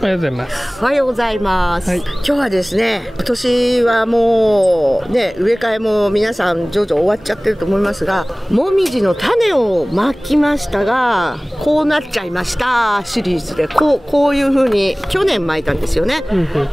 おはようございます。おはようございます、はい。今日はですね今年はもうね植え替えも皆さん徐々終わっちゃってると思いますがもみじの種をまきましたがこうなっちゃいましたシリーズで。こうこういう風に去年まいたんですよね、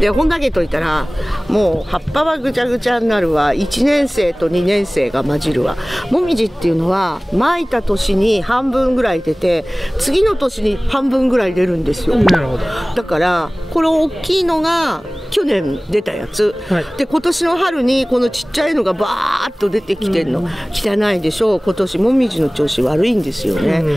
でほん。だけといたらもう葉っぱはぐちゃぐちゃになるわ。1年生と2年生が混じるわ。もみじっていうのはまいた年に半分ぐらい出て次の年に半分ぐらい出るんですよ、なるほど。だからこの大きいのが去年出たやつ、はい。で今年の春にこのちっちゃいのがバーッと出てきてるの、汚いでしょう。今年もみじの調子悪いんですよね、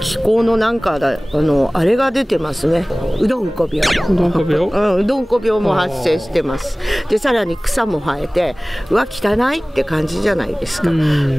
気候のなんかだあのあれが出てますね。うどんこ病う。どんこ病う？ん、うどんこ病も発生してます。でさらに草も生えてうわ汚いって感じじゃないですか。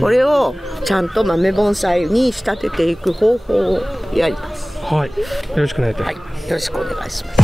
これをちゃんと豆盆栽に仕立てていく方法をやります。はい。よろしくお願いします、よろしくお願いします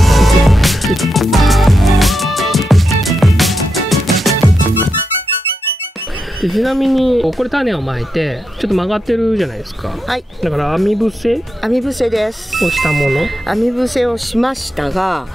でちなみにこれ種をまいてちょっと曲がってるじゃないですか。はい。だから網伏せ？網伏せです。をしたもの？網伏せをしましたが、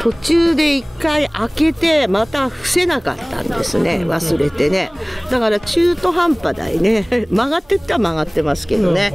途中で一回開けてまた伏せなかったんですね。忘れてね。だから中途半端だいね。曲がってったら曲がってますけどね、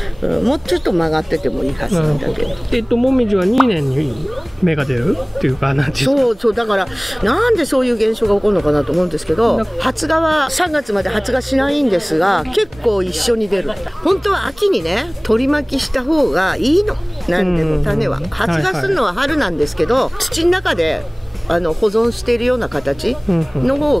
うん。もうちょっと曲がっててもいいはずななんだけどえっともみじは2年に芽が出るっていうかなんていうか。そうそう。だからなんでそういう現象が起こるのかなと思うんですけど発芽は3月まで発芽しないんですが結構一緒に出る。本当は秋にね取り巻きした方がいいの。なんでも種は。うん。発芽するのは春なんですけど土の中であの保存しているような形の方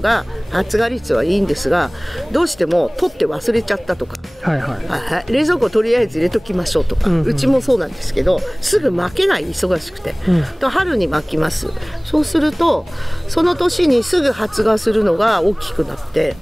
が発芽率はいいんですがどうしても取って忘れちゃったとか。はいはい。冷蔵庫とりあえず入れときましょうとか、うんううんちもそうなんですけどすぐ巻けない忙しくて、うん。と春に巻きます。そうするとその年にすぐ発芽するのが大きくなって、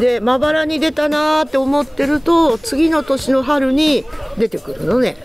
でまばらに出たなーって思ってると次の年の春に出てくるのね。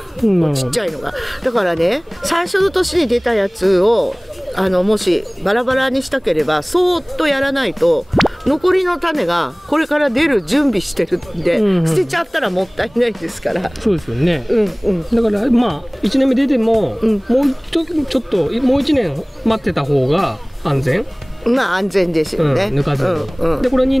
う ちっちゃいのが。だからね最初の年に出たやつをあのもしバラバラにしたければそーっとやらないと残りの種がこれから出る準備してるんで、うんうん。捨てちゃったらもったいないですから。そうですよね、うんうん。だからまあ1年目出ても、んもうちょちょっともう1年待ってた方が安全、まあ安全ですうんよね。抜かずに、うんうん。でこれ2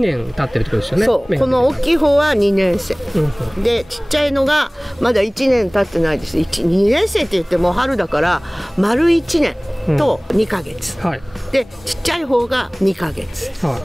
年経ってるってことですよね。そう。この大きい方は2年生。うんうん。でちっちゃいのがまだ1年経ってないです。1 2年生って言っても春だから丸1年と2ヶ月、はい。でちっちゃい方が2ヶ月。はい。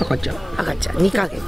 赤ちゃん。赤ちゃん2ヶ月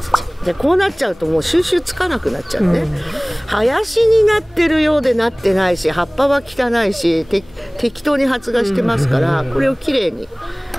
でこうなっちゃうともう収集つかなくなっちゃうね、林になってるようでなってないし葉っぱは汚いして適当に発芽してますから、これをきれいに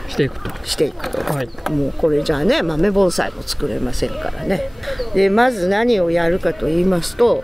していくと。していくと、はい。もうこれじゃあね豆盆栽も作れませんからね。でまず何をやるかと言いますと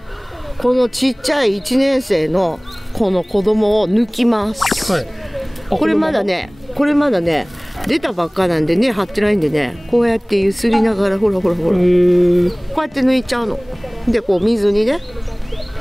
このちっちゃい1年生のこの子供を抜きます、はい。あこれまだねこれまだね出たばっかなんで根張ってないんでねこうやってゆすりながらほらほらほら。こうやって抜いちゃうの。でこう水にね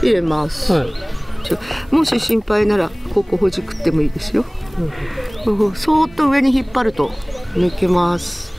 入れます、はい。もし心配ならここほじくってもいいですよ、うんそーっと上に引っ張ると抜けます。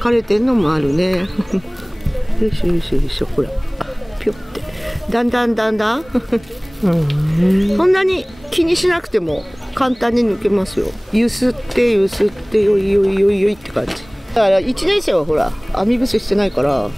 枯れてんのもあるね。よいしょよいしょよいしょ。ほら。ぴょって。だんだんだんだん。そんなに気にしなくても簡単に抜けますよ。ゆすってゆすってよいよいよいよいって感じ。だから1年生はほら網伏せしてないから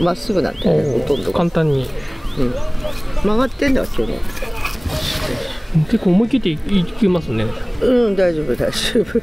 まっすぐなんだよねほとんどが。簡単に。曲がってんだっけね結構思い切っていいきますね。うん大丈夫大丈夫。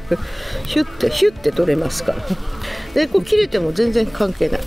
ヒュッてヒュッて取れますから。でこう切れても全然関係ない。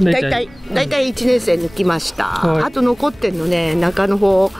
大大体。大体1年生抜きました、はい。あと残ってんのね中の方、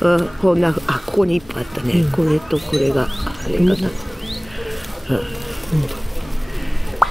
うん、こんなあここに1本あったね、これとこれがあれかな、うん。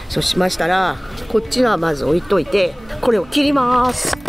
そうしましたらこっちのはまず置いといてこれを切ります。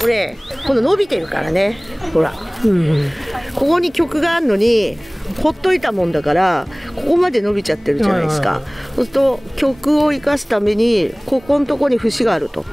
これこの伸びてるからね。ほら。うんうん。ここに曲があるのにほっといたもんだからここまで伸びちゃってるじゃないですか、そうすると曲を生かすためにここのとこに節があると。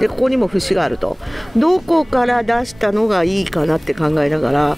でここにも節があると。どこから出したのがいいかなって考えながら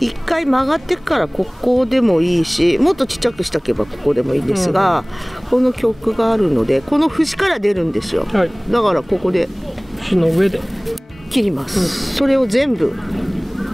一回曲がってからここでもいいしもっとちっちゃくしたければここでもいいんですが、この曲があるのでこの節から出るんですよ、はい。だからここで。節の上で切ります、それを全部。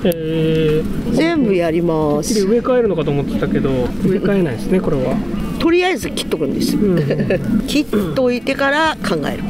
えー、全部やります。植え替えるのかと思ってたけど植え替えないですねこれは、とりあえず切っとくんです、うん、切っといてから考える。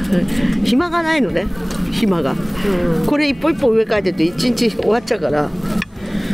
暇がないのね暇が、これ一歩一歩植え替えてて一日終わっちゃうから。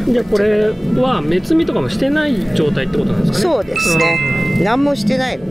じゃあこれは目摘みとかもしてない状態ってことなんですかね。そうですね、何もしてないの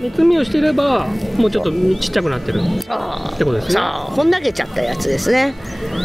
うん目摘みをしてればもうちょっとちっちゃくなってるあってことですね。ほんだけちゃったやつですね。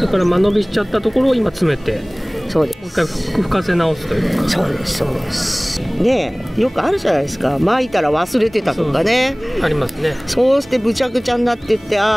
だから間延びしちゃったところを今詰めてそうでもう一回ふかせ直すというか。すそうですそうです。ねえよくあるじゃないですか。巻いたら忘れてたとかね。ありますね。そうしてぐちゃぐちゃになってってあーあ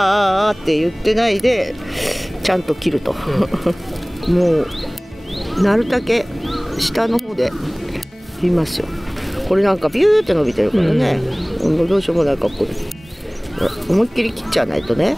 ーあーって言ってないでちゃんと切ると、もうなるだけ下の方で切りますよ。これなんかビューって伸びてるからね、もうどうしようもないかこれ思いっきり切っちゃわないとね。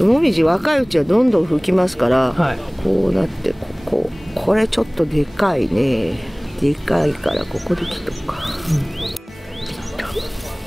もみじ若いうちはどんどん吹きますから、はい。こうなってこここれちょっとでかいね。でかいからここで切っとくか。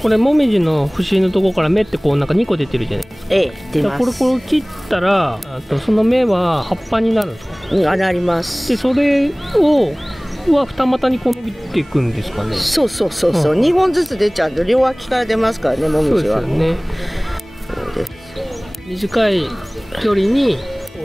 これもみじの節のところから芽ってこうなんか2個出てるじゃないですか。ええ出ます。これこれ切ったらその芽は葉っぱになるんですか？うんあなります。でそれをは二股にこう伸びていくんですかね。そうそうそうそう、うん。2本ずつ出ちゃうんで両脇から出ますからねもそうですみじは。よねそうです短い距離に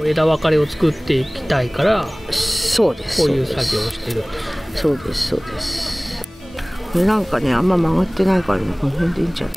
枝分かれを作っていきたいからそうです。こういう作業をしてるそうですそうです。これなんかねあんま曲がってないからねこの辺でいいんじゃない？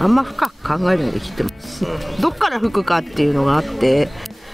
あんま深く考えないで切ってます、どっから吹くかっていうのがあって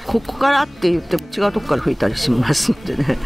ここからって言っても違うとこから吹いたりしますのでね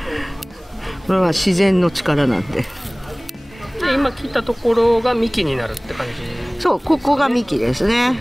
これは自然の力なんで。で今切ったところが幹になるって感じ。そうここが幹ですね。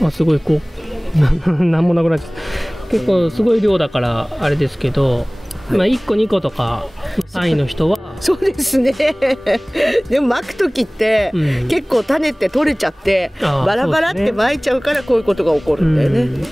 まあすごいこうな なんもなくなっちゃう。結構すごい量だからあれですけど、まあ1個2個とか単位の人は。そうですね。でも巻く時って、うん。結構種って取れちゃってバラバラって巻いちゃうからこういうことが起こるんだよね、うん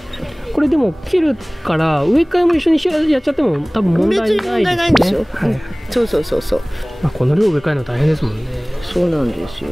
これでも切るから植え替えも一緒にしやっちゃっても多分問別題に問題ないんですよ、はいうんそうそうそうそう。まあ、この量植え替えるの大変ですもんね。そうなんですよ。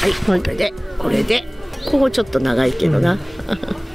はい、これでこれでここちょっと長いけどな、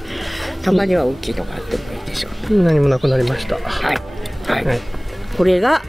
たまには大きいのがあってもいいでしょう。何もなくなりました。ははい、はい。い、これが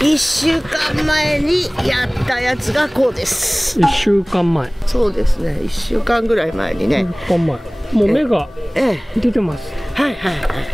1週間前にやったやつがこうです。1週間前。そうですね。1週間ぐらい前にね、1本前もう芽がええ。出てます。はいはいはいはい。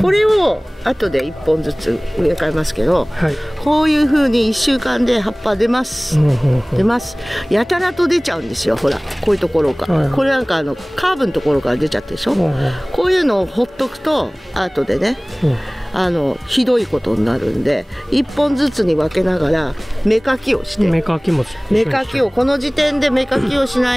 これを後で1本ずつ植え替えますけどはい、こういう風に1週間で葉っぱ出ます、うんうんうん。出ます。やたらと出ちゃうんですよほらこういうところから、はい。これなんかあのカーブのところから出ちゃってでしょ、うんうん。こういうのをほっとくと後でねうんあのひどいことになるんで1本ずつに分けながら芽かきをして。芽かきも芽かきをこの時点で芽かきをしな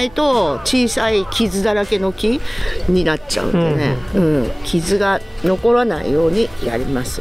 いと小さい傷だらけの木になっちゃうんでね、うん傷が残らないようにやります。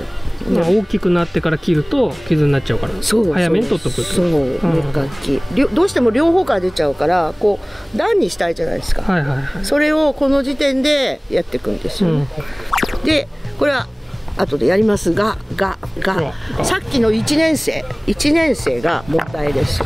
まあ、大きくなってから切ると傷になっちゃうから。そう早めに取っとくそう。うん。芽かき。どうしても両方から出ちゃうからこう段にしたいじゃないですか、はいはいはい。それをこの時点でやっていくんですよ、うん。でこれは後でやりますががががさっきの1年生1年生がもったいです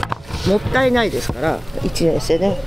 もったいないですから1年生ね。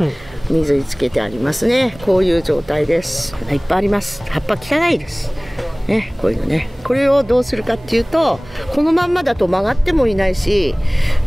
うん。水につけてありますね。こういう状態です。いっぱいあります。葉っぱ汚いですねこういうのね。これをどうするかっていうとこのまんまだと曲がってもいないし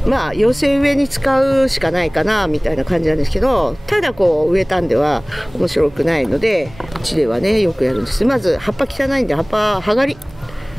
まあ寄せ植えに使うしかないかなみたいな感じなんですけどただこう植えたんでは面白くないのでうちではねよくやるんです。まず葉っぱ汚いんで葉っぱ剥がり。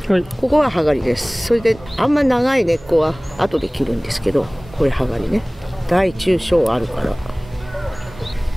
はい。ここは剥がりです。それであんま長い根っこは後で切るんですけどこれ剥がりね。大中小あるから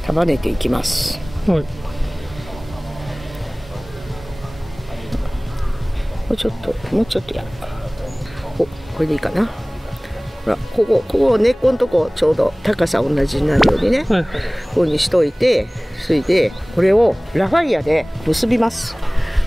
束ねていきます。はいうちょっともうちょっとやる。これでいいかな。ほらここここ根っこのとこちょうど高さ同じになるようにねはいこうにしといてそれでこれをラフィアで結びます。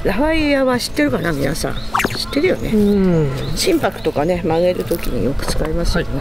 ラフィアは知ってるかな皆さん。知ってるよね。うん。真柏とかね曲げるときによく使いますよね、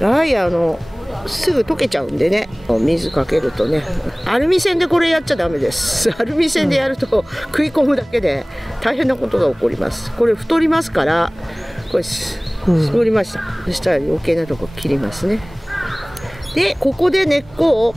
ラフィアのすぐ溶けちゃうんでね。水かけるとね。アルミ線でこれやっちゃダメです。アルミ線でやると食い込むだけで大変なことが起こります。これ太りますからこれ絞りました、そしたら余計なとこ切りますね。でここで根っこを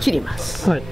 切ります。はい。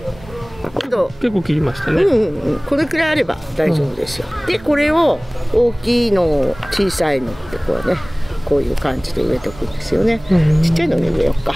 結構切りましたね、うんうんうん、これくらいあれば大丈夫ですよ、でこれを大きいのを小さいのってこうねこういう感じで植えておくんですよね、うん。ちっちゃいのに植えようか。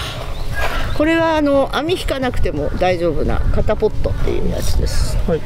これはあの網引かなくても大丈夫な肩ポットっていうやつです。はい。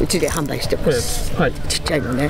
うちで販売してます。はい。ちっちゃいのね。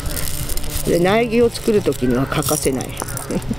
で苗木を作る時には欠かせない。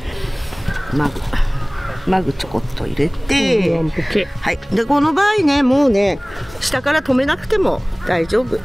マグマグちょこっと入れて、はい、でこの場合ねもうね下から止めなくても大丈夫。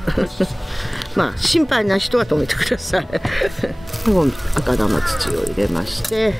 まあ心配な人は止めてください。もう赤玉土を入れまして。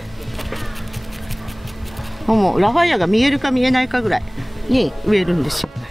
もうラファイアが見えるか見えないかぐらいに植えるんですよ。ね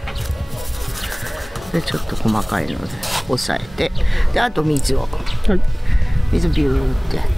でちょっと細かいので押さえて。であと水を。はい。水ビューってやって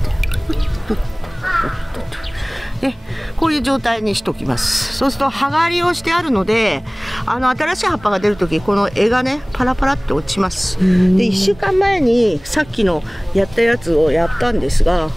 こういう状態にしときます。そうすると葉刈りをしてあるのであの新しい葉っぱが出る時この枝がねパラパラって落ちます。で1週間前にさっきのやったやつをやったんですが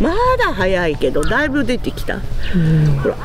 まだ早いけどだいぶ出てきた。ほら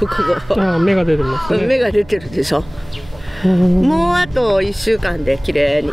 ここああ芽が出てますね。芽が出てるでしょ。うん。もうあと1週間で綺麗に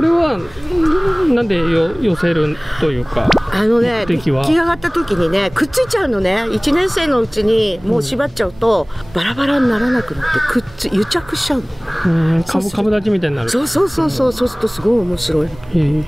これはんなんでよ寄せるというかあのね出来上がった時にねくっついちゃうのね。1年生のうちにもう縛っちゃうと、バラバラにならなくなってくっつ癒着しちゃうの。うん株株立ちみたいになる。そうそうそうそうそうするとすごい面白い、へえ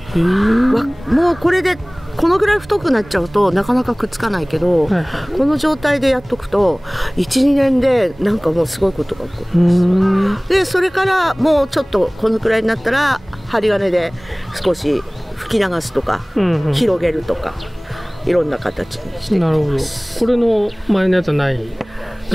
わもうこれでこのぐらい太くなっちゃうとなかなかくっつかないけど、はい。この状態でやっとくと12年でなんかもうすごいことが起こるうん。でそれからもうちょっとこのくらいになったら針金で少し吹き流すとか、うんうん。広げるとかいろんな形にしてなるほど。これの前のやつはない？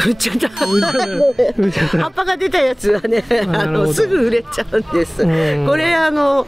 売っちゃった。葉っぱが出たやつはねあのすぐ売れちゃうんです。うん。これあの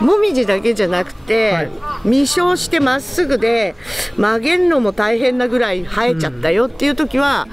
もみじだけじゃなくて、はい。実生してまっすぐで曲げるのも大変なぐらい生えちゃったよっていう時は、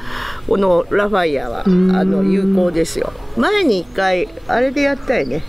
このラファイアはあん。の有効ですよ。前に一回あれでやったよね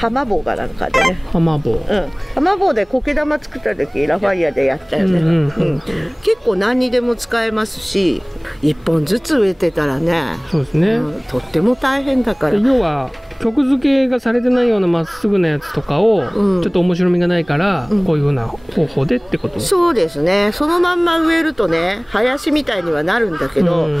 浜棒かなんかでね。浜棒。うん、浜棒で苔玉作った時ラファイアでやったよね、うんうん結構何にでも使えますし1本ずつ植えてたらね、そうですね、うん。とっても大変だから。で要は曲付けがされてないようなまっすぐなやつとかを、うん。ちょっと面白みがないから、うん。こういうふうな方法でってこと。そうですね。そのまんま植えるとね林みたいにはなるんだけど、うん。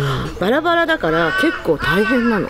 バラバラだから結構大変なの。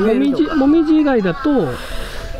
もみじもみじ以外だと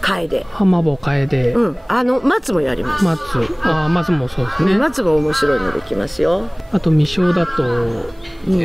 貝で。浜棒カエデ、うん。あの松もやります、松。あー松もそうですね、松も面白いのできますよ、あと未生だとうん。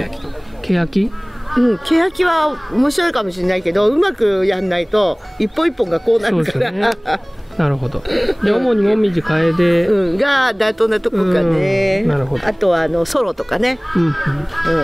ケヤキうん、ケヤキは面白いかもしれないけどうまくやんないと一本一本がこうなるから、そうですよ なるほど。で主にもみじカエデ、うんうん、が妥当なとこかね、うんなるほど。あとはあのソロとかね、うん。う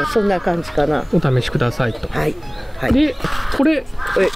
ん、そんな感じかな。お試しくださいと、はい。はい。でこれ。え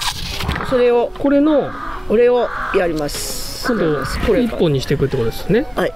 それを。これのこれをやります。今度これ一本にしていくってことですね。はい。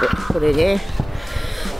でこれね。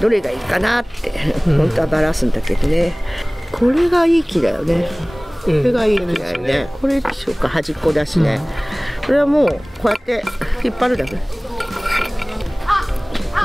どれがいいかなって、うん。本当はバラすんだけどね。これがいい木だよね。これがいい木だよね、これでしょうか端っこだしね、これはもうこうやって引っ張るだけ。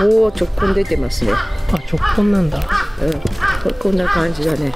おお直根出てますね。あ直根なんだ。うんこ こんな感じだね。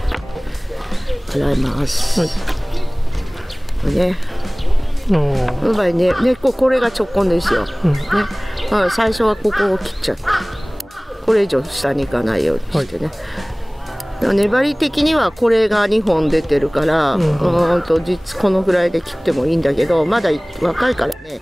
洗います、はい。ね。あー。この場合ね根っここれが直根ですよ、うん。ね。まあ、最初はここを切っちゃって。これ以上下に行かないようにしてね、でも粘り的にはこれが2本出てるから、ううんと実このぐらいで切ってもいいんだけどまだ若いからね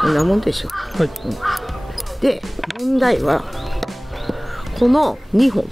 こんなもんでしょ。はい。で問題はこの2本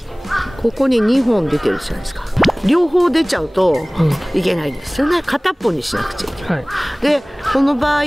ここに2本出てるじゃないですか。両方出ちゃうといけないんですよね。片っぽにしなくちゃいけない。はい。でこの場合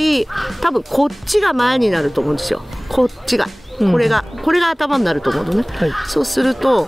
多分こっちが前になると思うんですよ。こっちが。うん。これが、これが頭になると思うのね、はい。そうすると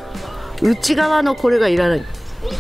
内側のこれがいらない。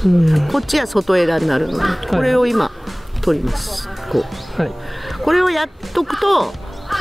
うん。こっちは外枝になるのでこれを今取ります。こう。はい。これをやっとくと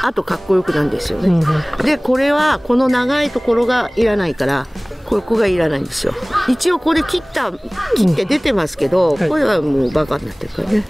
あとかっこよくなるんですよね、うん。でこれはこの長いところがいらないからここがいらないんですよ。一応これ切った切って出てますけど、はい。これはもうバカになってるからね、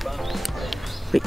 はい。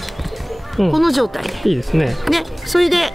うん。この状態で。いいですね。ね。それで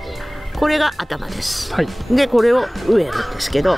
これが頭です。はい。でこれを植えるんですけど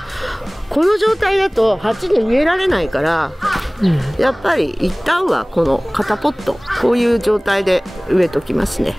この状態だと鉢に植えられないからうん。やっぱり一旦はこの肩ポットこういう状態で植えときますね。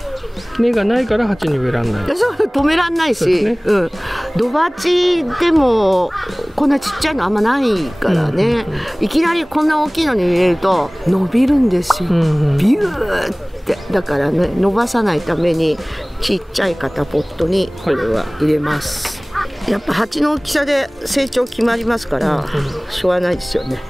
根がないから鉢に植えらんない。止めらんないし。そうですね。うん土鉢でもこんなちっちゃいのあんまないからね、いきなりこんな大きいのに入れると伸びるんですよ、うんうん。ビューって。だからね伸ばさないためにちっちゃい肩ポットにこれは入れます、やっぱ鉢の大きさで成長決まりますから、しょうがないですよね。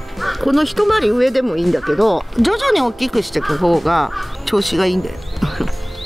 この一回り上でもいいんだけど徐々に大きくしていく方が調子がいいんだよ。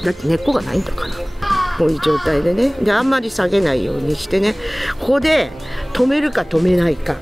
だって根っこがないんだからこういう状態でね。であんまり下げないようにしてね。ここで止めるか止めないか。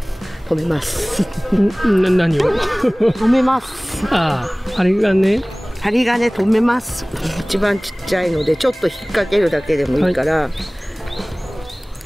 止めます。何を？止めます。あああれがね針金止めます。一番ちっちゃいのでちょっと引っ掛けるだけでもいいから、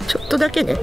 ちょっとだけね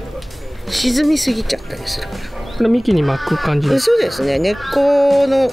沈みすぎちゃったりするかこれ幹に巻く感じらですそうですね。根っこの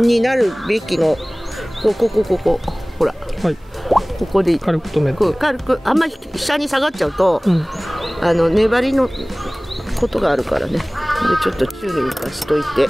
になるべきのここここここここで軽く止め軽くあんまり下に下がっちゃうと、うん。あの粘りのことがあるからね。でちょっと宙に浮かしといて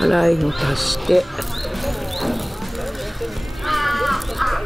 洗いの足して。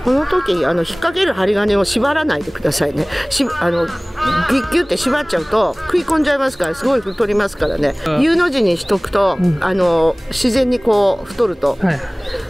この時あの引っ掛ける針金を縛らないでくださいね。しあのギュッギュッて縛っちゃうと食い込んじゃいますからすごい太りますからね。うん。U の字にしとくと、ん。あの自然にこう太るとはい。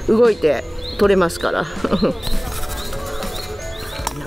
動いて取れますから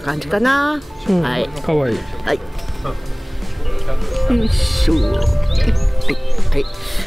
感じかな、うんはいかわいいはい。よいしょ。はい。はい。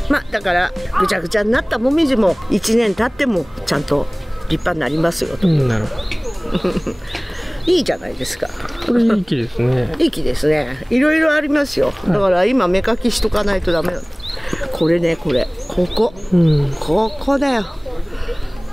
まあだからぐちゃぐちゃになったもみじも1年経ってもちゃんと立派になりますよと。うんなるほ いいじゃないですか。どこれいい木ですねいい木ですね。いろいろありますよ。だから今芽かきしとかないとダメなの。これねこれここうんここだよ。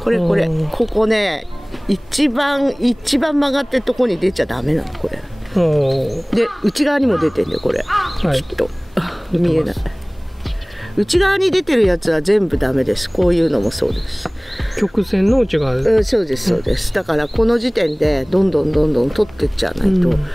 これこれうんここね一番一番曲がってるとこに出ちゃダメなのこれ。で内側にも出てんだよこれ。はい。きっと。見えない。内側に出てるやつは全部ダメです。こういうのもそうです、曲線の内側。うん、そうですそうです、だからこの時点でどんどんどんどん取ってっちゃわないと、うん。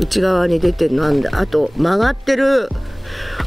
内側に出てるのなんだあと曲がってる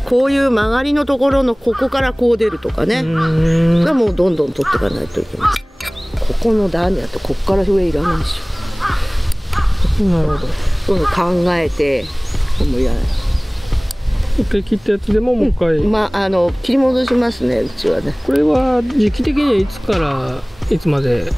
こういう曲がりのところのここからこう出るとかね、がもうどんどん取っていかないといけないここの段にあとここから上いらないでしょ。なるほど。そういうの考えてもういらない一回切ったやつでももう一回、まああの切り戻しますねうちはね。これは時期的にはいつからいつまで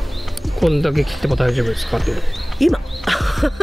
こんだけ切っても大丈夫ですかっていう。今。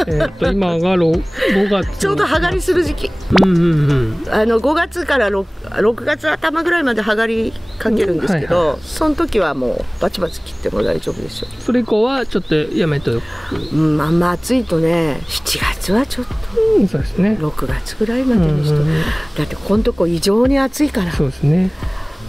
えーっと今がろ5月。ちょうど葉刈りする時期うんうんうん。あの5月から 6, 6月頭ぐらいまで葉刈りかけるんですけど、うんはいその時はもうバチバチ切っても大丈夫ですよ、それ以降はちょっとやめとう。ん、あんま暑いとね7月はちょっと。うんそうですね。6月ぐらいまでにして、うんうんうん。だってこのとこ異常に暑いから。そうですね、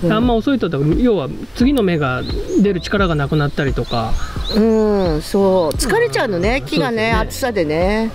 うん。あんま遅いと要は次の芽が出る力がなくなったりとか。うんそう。疲れちゃうのね木がねそうで暑さでね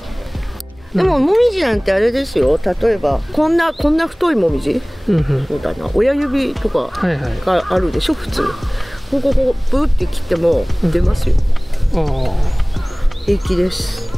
でももみじなんてあれですよ。例えばこんなこんな太いもみじ？うんうん。そうだな。親指とかはいはい。があるでしょ？普通。ここここブーって切っても出ますよ、ああ。平気です。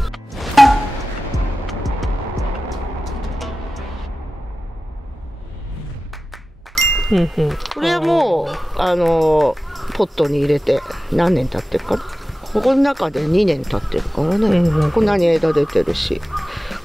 うんうん。これはもうあのポットに入れて何年経ってるかな？ここの中で2年経ってるからね、うんうんこんなに枝出てるし。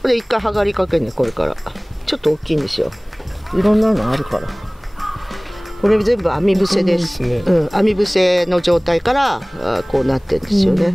これ一回剥がりかけんねこれから。ちょっと大きいんですよ。いろんなのあるから。これ全部網伏せです。ね。うん、網伏せの状態からあこうなってるんですよね、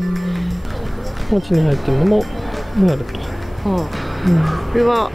餅に入ってるのもなると、はあこれは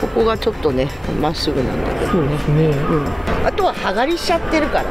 ここがちょっとねまっすぐなんだけど。そうですね。うん、あとは剥がりしちゃってるから。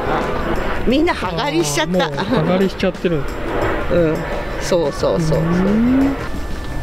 みんな剥がりしちゃった。剥がりしちゃってるうん。そうそうそう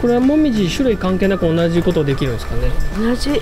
これはもみじ種類関係なく同じことできるんですかね？同じ。同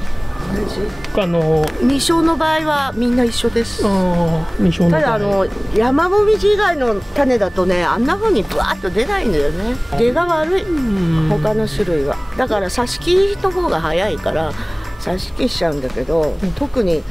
じあの未生の場合はみんな一緒です。ただあの山もみじ以外の種だとねあんな風にブワーッと出ないんだよね。出が悪い。うん。他の種類は。だから挿し木の方が早いから挿し木しちゃうんだけど、特に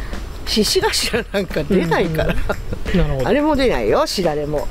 獅子頭なんか出ないから、なるほど。あれも出ないよしだれも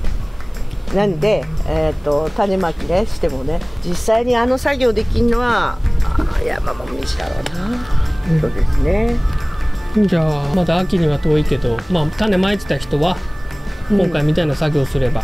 なんで、えー、と種まきねしてもね実際にあの作業できるのは山もみじだろうな、そうですね。じゃあまだ秋には遠いけど、まあ、種まいてた人は今回みたいな作業すれば、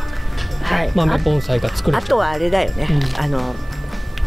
はい。豆盆栽が作れるあとはあれだよね、うん。あの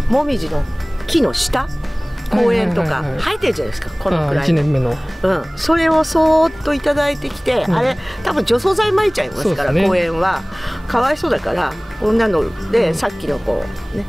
もみじの木の下公園とか生えてるじゃないですかこのあ1くらいの。年目の。うん、それをそーっといただいてきて、うん。あれ多分除草剤撒いちゃいますからね。公園は。かわいそうだからこんなので、さっきのこうね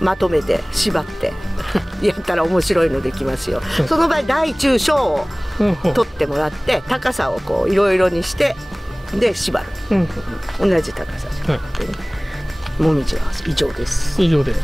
まとめて縛って やったら面白いのできますよ。その場合大中小をうんうん。取ってもらって高さをこういろいろにしてで縛る。うん。同じ高さで。はい。ねもみじは以上です。以上で。はい